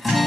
teeth.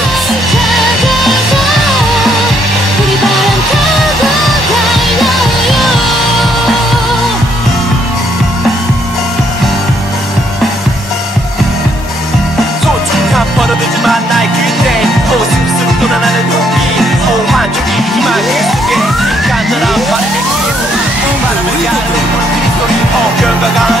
never gonna